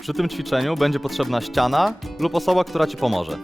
Przy tym ćwiczeniu będzie potrzebna ściana lub osoba, która Ci pomoże.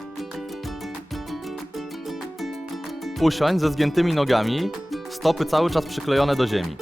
Usiądź ze zgiętymi nogami, stopy cały czas przyklejone do ziemi.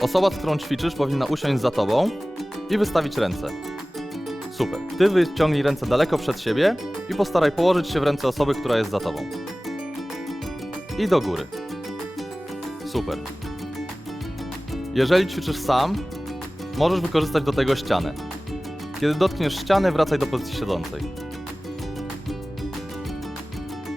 Osoba, z którą ćwiczysz, powinna usiąść za Tobą i wystawić ręce. Super. Ty wyciągnij ręce daleko przed siebie i postaraj położyć się w ręce osoby, która jest za Tobą. I do góry. Super. Jeżeli ćwiczysz sam, możesz wykorzystać do tego ścianę. Kiedy dotkniesz ściany, wracaj do pozycji siedzącej.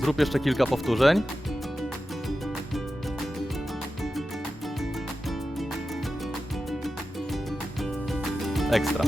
Zrób jeszcze kilka powtórzeń. Ekstra.